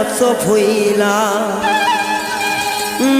আছ ভইলা।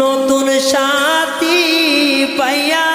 নতুন সাথী পাইয়া।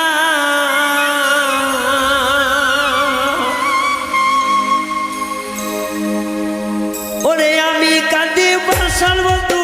ওরে আমি কাঁদি বসার মতো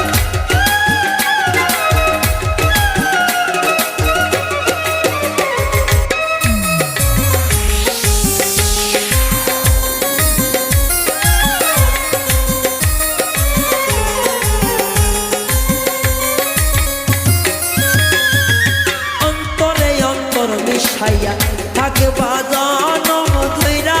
থাকবা জনম ধৈরা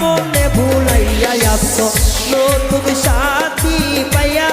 মনে ভুলাইয়া আসো নতুন সাথী পাইয়া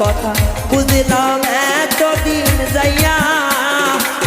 কথা বুঝলাম এতদিন যাইয়া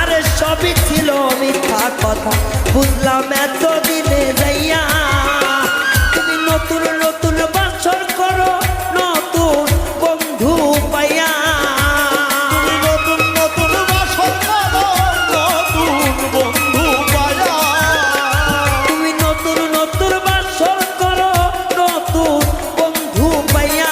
আরে সবই ছিল মিথ্যা কথা। বুঝলাম এত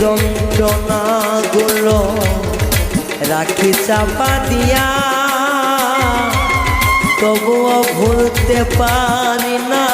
যন্ত্রণাগুলো রাখি চাপা দিয়া। তবুও ভুলতে পারি না।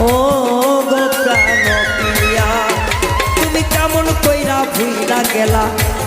ও তুমি কেমন কইরা ভুইরা গেলা?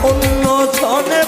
অন্য জনের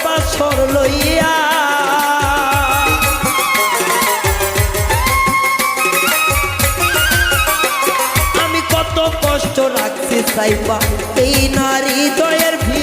চাইবা এই নারী দয়ের ভি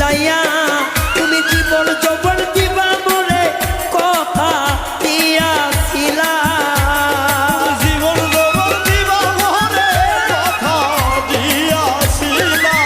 লাইয়া তুমি জীবন যৌবন দিবা বলে কথা দিয়াছিলা। জীবন যৌবন দিবা বলে কথা দিয়াছিলা।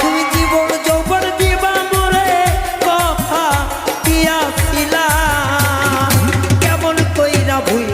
তুমি জীবন যৌবন দিবা বলে কথা দিয়াছিলা। কেমন কইরা ভুল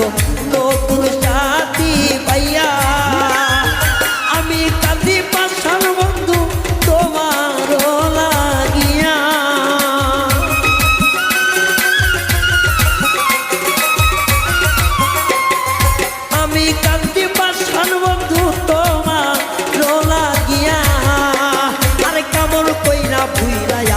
people.